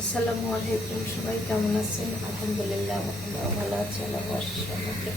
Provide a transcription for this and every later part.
আসসালামু আলাইকুম, সবাই কেমন আছেন? আলহামদুলিল্লাহ আমরা ভালো আছি, আল্লাহ আমাকে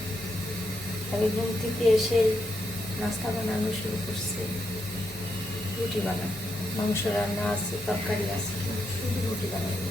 আমি ঘুম থেকে এসে নাস্তা বানানো শুরু করছি। রুটি বানানো মাংস রান্না আছে, তরকারি আছে, শুধু রুটি বানাবো।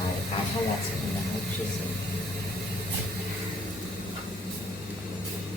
আর কাঁঠাল আছে কিনা ভাবছি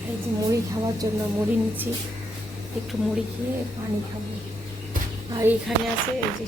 এই যে মুড়ি খাওয়ার জন্য মুড়ি নিচ্ছি। একটু মুড়ি খেয়ে পানি খাব। আর এখানে আছে, এই যে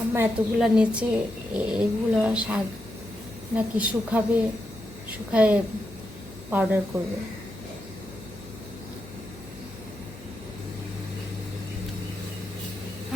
আম্মা এতগুলা নিচে এগুলো শাক নাকি শুকাবে, শুকায় পাউডার করবে?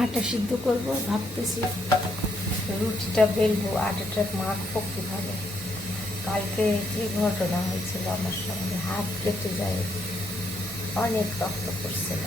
আটা সিদ্ধ করব, ভাবতেছি রুটিটা বেলবো, আটাটা মাখবো কীভাবে? কালকে যে ঘটনা হয়েছিল আমার সঙ্গে, হাত কেটে যায়, অনেক রক্ত পড়ছিল।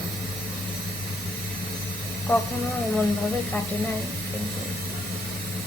কখনো এমনভাবে কাটে নাই, কিন্তু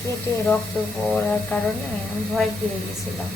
কেটে রক্ত পড়ার কারণে আমি ভয় পেয়ে গেছিলাম।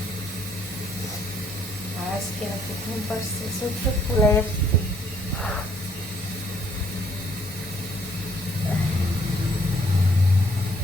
আর আজকে নাকি ঘুম পাচ্ছে চোখ ফুলে যাচ্ছে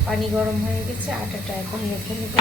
পানি গরম হয়ে গেছে, আটাটা এখন মেখে নেব।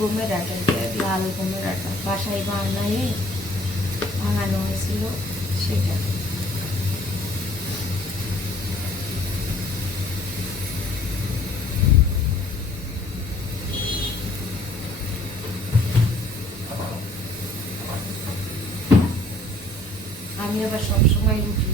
গমের আটা, লাল গমের আটা। বাসায় বানায়ে ভাঙানো হয়েছিল সেটা। আমি আবার সবসময় রুটি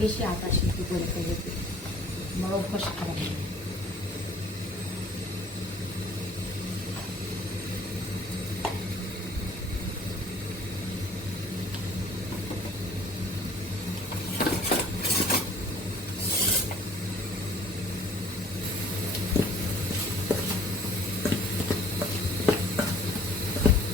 বেশি আটা সিদ্ধ করে ফেলে দিই। আমার অভ্যাস খারাপ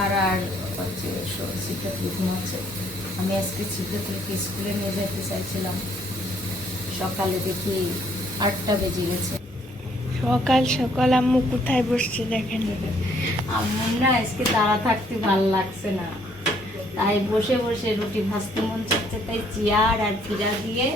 সারা আর হচ্ছে সিদ্ধার্থ ঘুমাচ্ছে আমি আজকে সিদ্ধার্থকে স্কুলে নিয়ে যেতে চাইছিলাম। সকালে দেখি আটটা বেজে গেছে। সকাল সকাল আম্মু কোথায় বসছে দেখেন। আমার না আজকে তারা থাকতে ভালো লাগছে না। তাই বসে বসে রুটি ভাজতে মন চাচ্ছে তাই চেয়ার আর ফিরা দিয়ে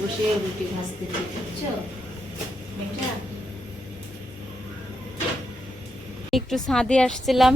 বসে রুটি ভাজতে বুঝছ? একটু ছাদে আসছিলাম।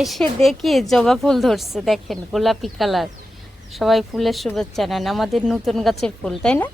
এসে দেখি জবা ফুল ধরছে দেখেন গোলাপি কালার। সবাই ফুলের শুভেচ্ছা নেন আমাদের নতুন গাছের ফুল তাই না?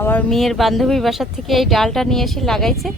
আমার মেয়ের বান্ধবীর বাসার থেকে এই ডালটা নিয়ে এসে লাগাইছে।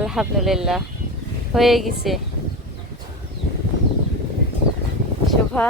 আলহামদুলিল্লাহ হয়ে গেছে। শোভা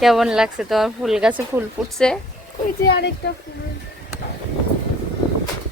কেমন লাগছে তোমার ফুল গাছে ফুল ফুটছে? ওই যে আরেকটা ফুল।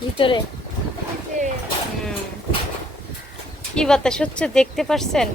ভিতরে। কি বাতাস হচ্ছে দেখতে পারছেন?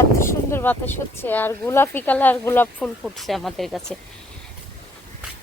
এত সুন্দর বাতাস হচ্ছে আর গোলাপি কালার গোলাপ ফুল ফুটছে আমাদের কাছে।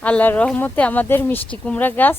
আল্লাহর রহমতে আমাদের মিষ্টি কুমড়া গাছ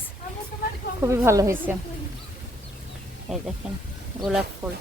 খুবই ভালো হয়েছে। এই দেখেন গোলাপ ফুল।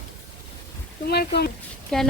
তোমার কম কেন?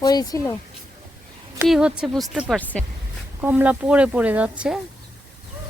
পড়েছিল। কি হচ্ছে বুঝতে পারছে কমলা পড়ে পড়ে যাচ্ছে।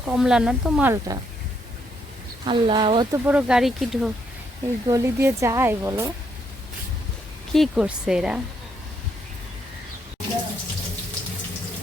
কমলা না তো মালটা। আল্লাহ অত বড় গাড়ি কি ঢো এই গলি দিয়ে যায় বলো? কি করছে এরা?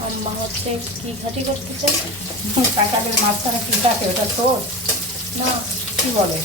আম্মা হচ্ছে কি ঘাটি মাঝখানে কি থাকে ওটা তো? না কি বলে?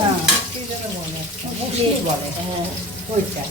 না কি যেন বলে? মুসলি বলে হ্যাঁ ওইটা।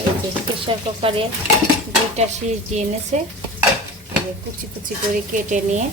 এই যে প্রেশার কুকারে দুইটা শীষ দিয়ে এনেছে। কুচি কুচি করে কেটে নিয়ে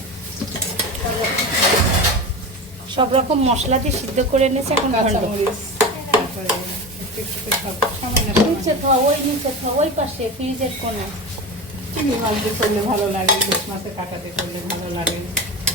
সব রকম মশলা দিয়ে সিদ্ধ করে এনেছে এখন নিচে থাও ওই নিচে ওই পাশে ফ্রিজের কোণে। চিনি ভাজতে করলে ভালো লাগে ইলিশ মাছের কাটাতে করলে ভালো লাগে।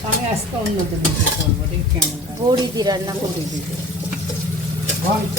আমি আজকে অন্যদের দিতে করব ঠিক কেমন বড়ি দিয়ে রান্না করি ঘন্ট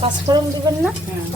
পাঁচফোড়ন দিবেন না? হ্যাঁ।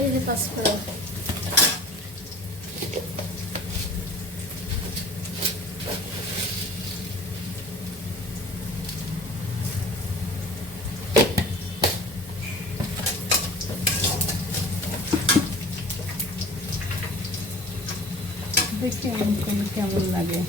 এই যে এমন কেমন লাগে।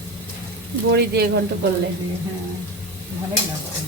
বড়ি দিয়ে ঘন্ট করলে। হ্যাঁ ভালোই লাগবে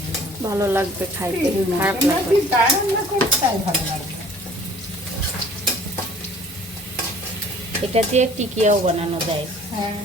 ভালো লাগবে খাইতে খারাপ লাগবে রান্না করি তাই ভালো লাগবে। এটা দিয়ে টিকিয়াও বানানো যায়। হ্যাঁ।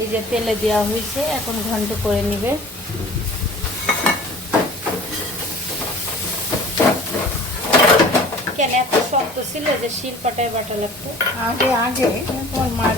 এই যে তেলে দেওয়া হয়েছে এখন ঘন্ট করে নিবে কেন এত শক্ত ছিল যে শিল পাটায় বাটা লাগতো। আগে আগে তোমার মার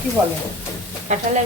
কি বলে? কাঁঠালের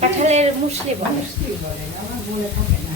কাঁঠালের মুসলি বলে। কি বলে আমার বলে থাকে না।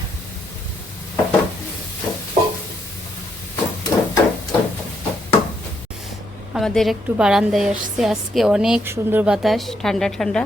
আমাদের একটু বারান্দায় আসছে। আজকে অনেক সুন্দর বাতাস ঠান্ডা ঠান্ডা।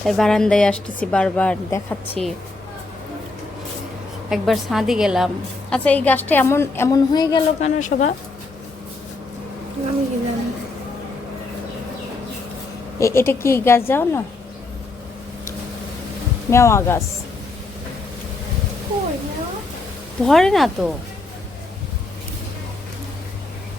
তাই বারান্দায় আসতেছি বারবার দেখাচ্ছি। একবার ছাদে গেলাম। আচ্ছা এই গাছটা এমন এমন হয়ে গেল কেন এ- এটা কি গাছ যাও না? মেওয়া গাছ। ধরে না তো।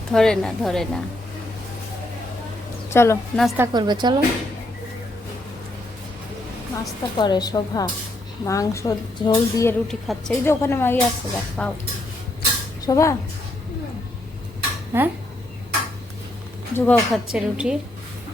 ধরে না ধরে না। চলো নাস্তা করবে চলো। নাস্তা করে শোভা। মাংস ঝোল দিয়ে রুটি খাচ্ছে। এই যে ওখানে মাই আছে দেখ পাও। শোভা? হ্যাঁ? যুগাও খাচ্ছে রুটি।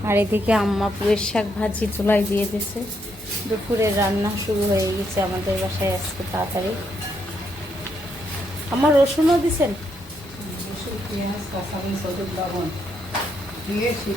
আর এদিকে আম্মা পুয়ের শাক ভাজি চুলাই দিয়ে দিছে। দুপুরের রান্না শুরু হয়ে গেছে আমাদের বাসায় আজকে তাড়াতাড়ি। আমার রসুনও দিছেন? দিয়েছি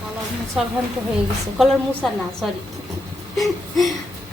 কলার মুসা ঘন্ট হয়ে গেছে। কলার মুসা না সরি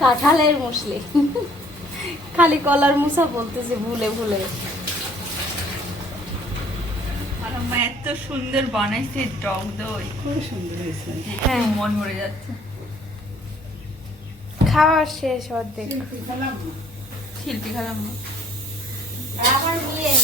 কাঁঠালের মুসলি। খালি কলার মুসা বলতেছে ভুলে ভুলে। এত সুন্দর বানাইছে টক দই। খুব সুন্দর হয়েছে। হ্যাঁ। মন ভরে যাচ্ছে। খাওয়া শেষ অর্ধেক। শিল্পী খেলাম।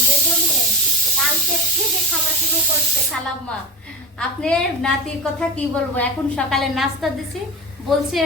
মেজো মেয়ে কালকে থেকে খাওয়া শুরু করছে খালাম্মা আপনি নাতির কথা কি বলব? এখন সকালে নাস্তা দিছি বলছে।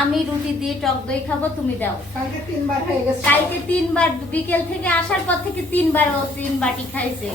আমি রুটি দিয়ে টক দই খাব তুমি দাও। কালকে তিনবার হয়ে গেছে। কালকে তিনবার বিকেল থেকে আসার পর থেকে তিনবার ও তিন বাটি খাইছে।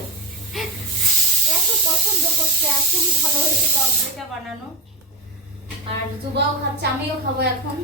এত পছন্দ করছে আর খুবই ভালো হয়েছে টক দইটা বানানো। আর জুবাও খাচ্ছে আমিও খাব এখন।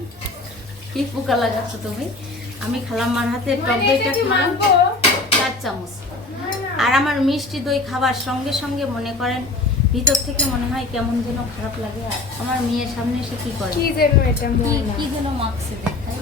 কি পোকা লাগাচ্ছ তুমি? আমি খালাম্মার হাতে টক দইটা খেলাম চার চামচ। আর আমার মিষ্টি দই খাবার সঙ্গে সঙ্গে মনে করেন ভিতর থেকে মনে হয় কেমন যেন খারাপ লাগে আর আমার মেয়ের সামনে এসে কি করে? কি যেন এটা কি যেন মাখছে দেখায়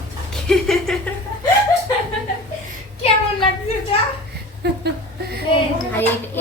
কেমন লাগছে যা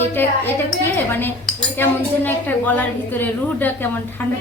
এটা এটা খেয়ে মানে কেমন যেন একটা গলার ভিতরে রুটা কেমন ঠান্ডা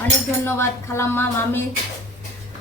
অনেক ধন্যবাদ খালাম্মা মামি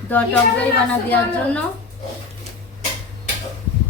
দ- টক দই বানা দেওয়ার জন্য।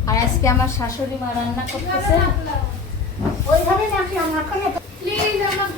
আর আজকে আমার শাশুড়ি মা রান্না করতেছে।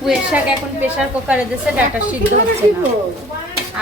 পুয়ের শাক এখন প্রেশার কুকারে দিয়েছে ডাটা সিদ্ধ হচ্ছে না।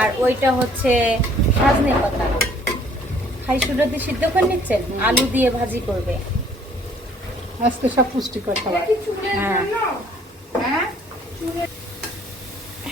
আর ওইটা হচ্ছে ভাজনে পাতা। খাই সুরতি সিদ্ধ করে নিচ্ছেন আলু দিয়ে ভাজি করবে। আজকে সব পুষ্টিকর খাবার। হ্যাঁ। হ্যাঁ?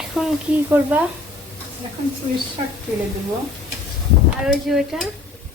এখন কি করবা? এখন পুঁই শাক তুলে দেবো। আর ওই যে ওইটা?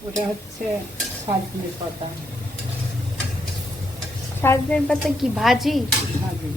ওটা হচ্ছে সাজনের পাতা। সাজনের পাতা কি ভাজি? ভাজি।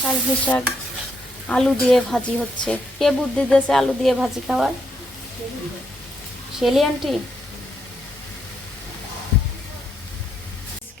শাক শাক আলু দিয়ে ভাজি হচ্ছে। কে বুদ্ধি দিয়েছে আলু দিয়ে ভাজি খাওয়ার? Shelly aunty?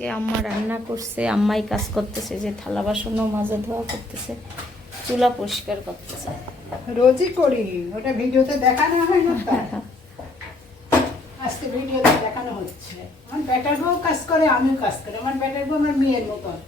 আজকে আম্মা রান্না করছে আম্মাই কাজ করতেছে যে থালা বাসনও মাজা ধোয়া করতেছে চুলা পরিষ্কার করতেছে। রোজই করি ওটা ভিডিওতে দেখানো হয় না আজকে ভিডিওতে দেখানো হচ্ছে। আমার ব্যাটার বউ কাজ করে আমিও কাজ করি। আমার ব্যাটার বউ আমার মেয়ের মতন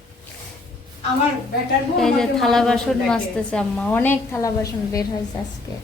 আমার ব্যাটার বউ এই যে থালা বাসন। মাজতেছে আম্মা অনেক থালা বাসন বের হয়েছে আজকে।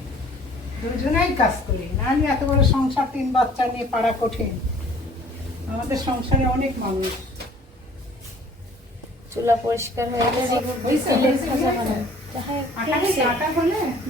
দুজনেই কাজ করি না আমি এত বড় সংসার তিন বাচ্চা নিয়ে পাড়া কঠিন। আমাদের সংসারে অনেক মানুষ। চুলা পরিষ্কার হয়ে গেছে।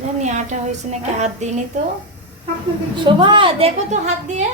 জানি আটা হয়েছে নাকি হাত দিইনি তো। শোভা দেখো তো হাত দিয়ে।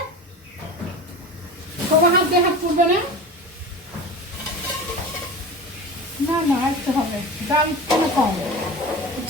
সবার হাত দিয়ে হাত তুলবে না? না না একটু হবে। ডাল কোনো কম।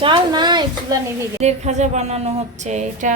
চাল নাই চুলা নিভে তিলের খাজা বানানো হচ্ছে এটা।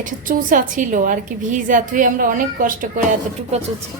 এটা চুচা ছিল আর কি ভিজা। তুই আমরা অনেক কষ্ট করে এতটুকু চুচা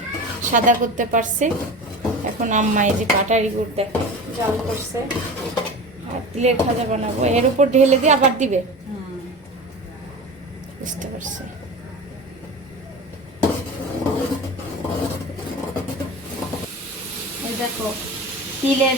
সাদা করতে পারছি। এখন আম্মা এই যে কাটারি গুড় দেখে জাল করছে। আর তিলের খাজা বানাবো। এর উপর ঢেলে দিয়ে আবার দিবে। বুঝতে পারছি। দেখো তিলের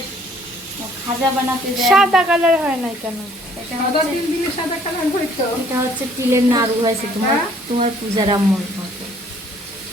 খাজা বানাতে সাদা কালার হয় নাই কেন? এটা সাদা হচ্ছে- সাদা কালার হইতো এটা হচ্ছে তিলের নাড়ু হয়েছে। তোমার হ্যাঁ? তোমার পূজার আম্মর মতো।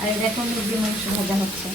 আর এই দেখো মুরগির মাংস ভাজা হচ্ছে।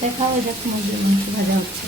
দেখাও দেখো মুরগির মাংস ভাজা হচ্ছে।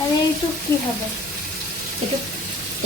আর এইটুক কি হবে? এটা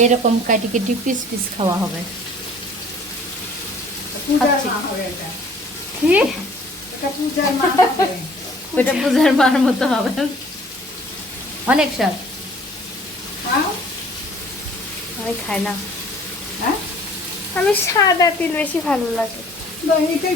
এরকম কাটি কেটে পিস পিস খাওয়া হবে। এটা। কি? এটা পূজার ওটা মার মতো হবে। অনেক স্বাদ। আমি খাই না। হ্যাঁ? আমি সাদা তিল বেশি ভালো লাগে।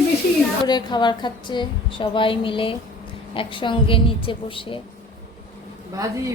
বেশি। করে খাবার খাচ্ছে সবাই মিলে একসঙ্গে নিচে বসে। ভাজি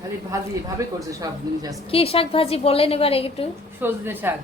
খালি ভাজি ভাবে করছে সব জিনিস কি শাক ভাজি বলেন এবার একটু? সজনে শাক।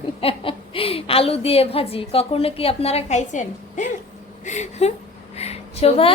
আলু দিয়ে ভাজি কখনো কি আপনারা খাইছেন? শোভা?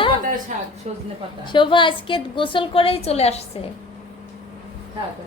শোভা আজকে গোসল করেই চলে আসছে। আছে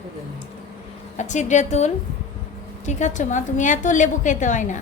আচ্ছা ডেতুল কি খাচ্ছ মা তুমি এত লেবু খেতে হয় না।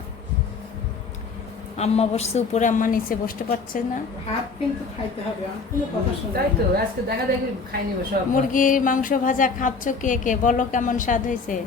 আম্মা বসছে উপরে আম্মা নিচে বসতে পারছে না। হাত কিন্তু খাইতে হবে কোনো কথা শুনবে তাই তো আজকে দেখা দেখি খাই নিবে সব। মুরগির মাংস ভাজা খাচ্ছ কে কে? বলো কেমন স্বাদ হয়েছে?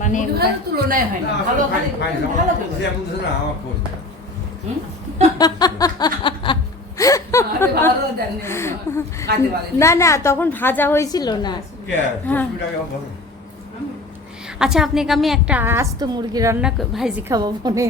মানে তুলনায় হয় না ভালো হয়। না না তখন ভাজা হয়েছিল না। আচ্ছা আপনাকে আমি একটা আস্ত মুরগি রান্না ভাইজি খাব মনে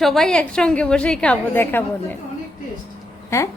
সবাই একসঙ্গে বসেই খাব অনেক টেস্ট হ্যাঁ?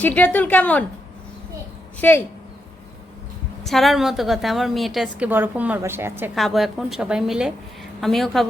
ছিটাতুল কেমন? সেই। ছাড়ার মতো কথা আমার মেয়েটা আজকে বড় ফুম্মার বাসায়। আচ্ছা খাব এখন সবাই মিলে। আমিও খাব।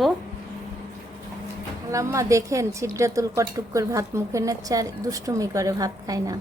আম্মা দেখেন ছিটাতুল কটটুক করে ভাত মুখে নিচ্ছে আর দুষ্টুমি করে ভাত খায় না।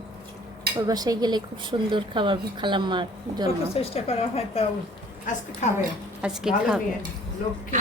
ওই বাসায় গেলে খুব সুন্দর খাবার খালাম্মার জন্য। চেষ্টা করা হয় তাও আজকে খাবে। আজকে খাবে।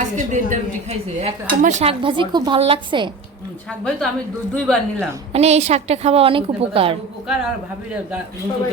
আজকে মেয়ে, দেড়টা সোনা রুটি মেয়ে। খাইছে তোমার শাক ভাজি খুব ভালো লাগছে? হুম, শাক ভাজি তো আমি দুইবার নিলাম। মানে এই শাকটা খাওয়া অনেক উপকার। উপকার আর ভাবিরা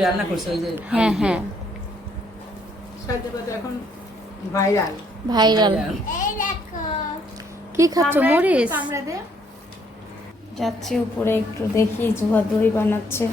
রান্না করছে ওই যে হ্যাঁ হ্যাঁ। এখন ভাইরাল। ভাইরাল। কি খাচ্ছ মরিস যাচ্ছি উপরে একটু দেখি জুয়া দই বানাচ্ছে।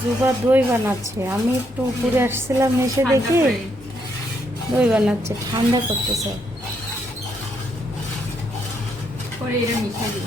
জুবা দই বানাচ্ছে। আমি একটু উপরে আসছিলাম এসে দেখি দই বানাচ্ছে ঠান্ডা করতেছে। পরে এটা মিশিয়ে দিব।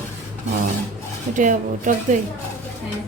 ও এটা টক দই? হ্যাঁ।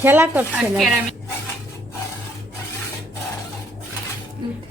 খেলা করছে না?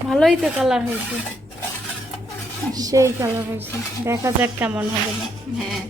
ভালোই তো কালার হয়েছে। সেই কালার হয়েছে। দেখা যাক কেমন হবে না। হ্যাঁ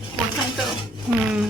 হুম।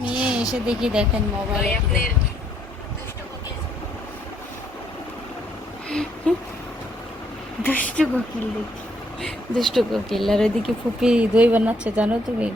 মেয়ে এসে দেখি দেখেন মোবাইল দুষ্টু কোকিল দেখি। দুষ্টু কোকিল আর ওইদিকে ফুপি দই বানাচ্ছে, জানো তুমি?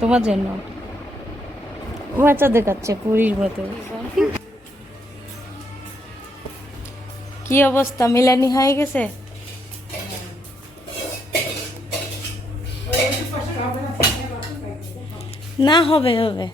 তোমার জন্য। বাচ্চা দেখাচ্ছে পুরীর মতো। কি অবস্থা, মিলানি হয়ে গেছে? না, হবে হবে।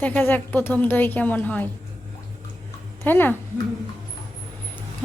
দেখা যাক প্রথম দই কেমন হয়। তাই না?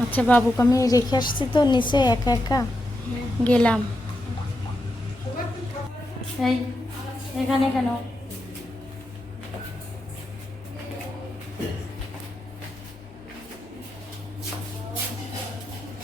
আচ্ছা বাবুকে আমি রেখে আসছি তো নিচে একা একা গেলাম। এই এখানে কেন?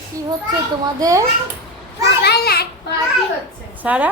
কি হচ্ছে তোমাদের? সারা?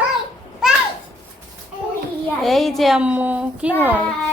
এই যে আম্মু কি হয়?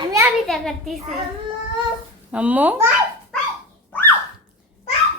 আমি আবিতা করতেছি। আম্মু?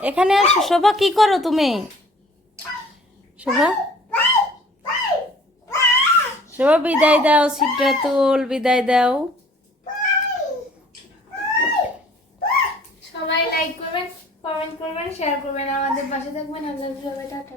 এখানে আসো শোভা কি করো তুমি? শোভা? শোভা বিদায় দাও সিদ্ধাতুল বিদায় দাও। সবাই লাইক করবেন কমেন্ট করবেন শেয়ার করবেন আমাদের পাশে থাকবেন। আল্লাহ সবাই টাটা।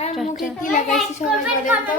আর মুখে কি লাগাইছি সবাই বলেন তো?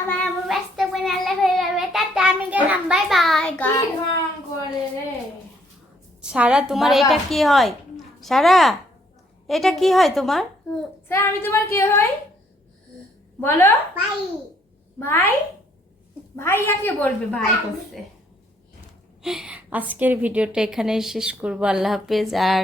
আমার আবার ব্যস্ত করে আল্লাহ হয়ে যাবে। টাটা আমি গেলাম বাই বাই কি করে রে? সারা তোমার এটা কি হয়? সারা এটা কি হয় তোমার? স্যার আমি তোমার কে হই বলো। ভাই? ভাই ভাইয়াকে বলবে? ভাই করছে আজকের ভিডিওটা এখানেই শেষ করব। আল্লাহ হাফেজ আর